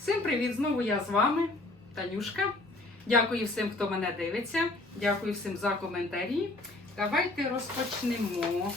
Всім привіт! Знову я з вами, Танюшка. Дякую всім, хто мене дивиться. Дякую всім за коментарі. Давайте розпочнемо.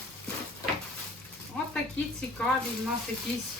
От такі цікаві в нас якісь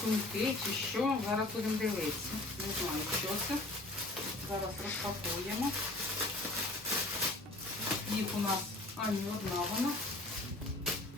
сумки чи що. Зараз будемо дивитися. Не знаю, що це. Зараз розпакуємо. Їх у нас, а ні, одна вона.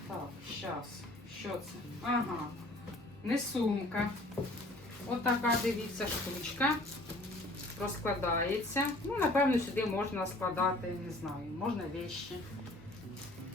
Так, зараз. Що це? Ага. Не сумка. От така, дивіться, штучка. Розкладається. Ну, напевно, сюди можна складати, не знаю, можна вещі.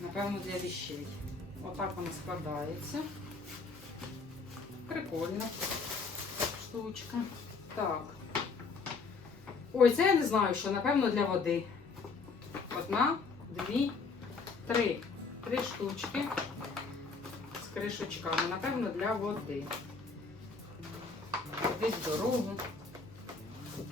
Напевно, для вещей. Отак вона складається. Прикольна штучка. Так. Ой, це я не знаю, що, напевно, для води. Одна, дві, три. Три штучки з кришечками. Напевно, для води. Десь дорогу.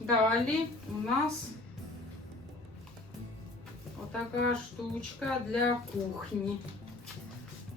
Далі у нас отака штучка для кухні.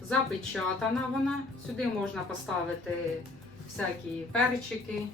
Запечатана вона. Сюди можна поставити всякі перчики,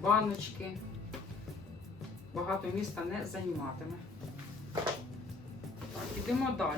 баночки. Багато міста не займатиме. Так, ідемо далі.